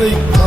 Really?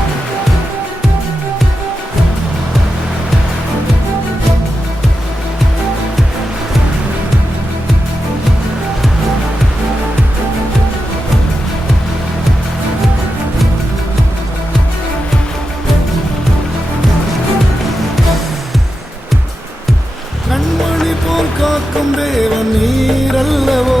கண்மணி போல் காக்கும் தேவன் நீரல்லவோ?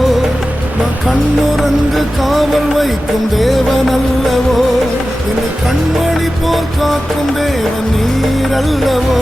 நான் கண்ணுறங்கு காவல் வைக்கும் தேவன் அல்லவோ என்னை கண்மணி போல் காக்கும் தேவன் நீரல்லவோ?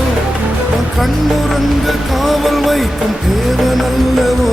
நான் கண்ணுறங்கு காவல் வைக்கும் தேவன் அல்லவோ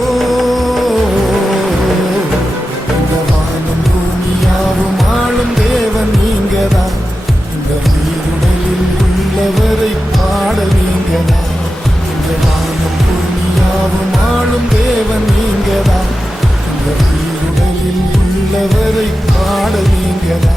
உள்ளவரை பாடல் நீங்களா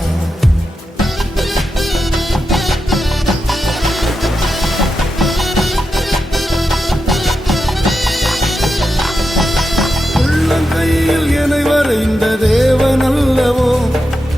உள்ளங்கையில் என்னை வரைந்த தேவன் அல்லவோ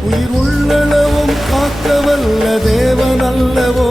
உயிர் உள்ளளவும் காக்க வல்ல தேவன் அல்லவோ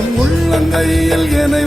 உன் உள்ளங்கையில் என்னை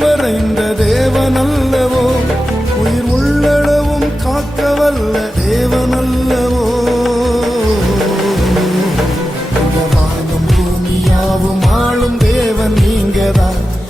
தேவன் நீங்கதான்.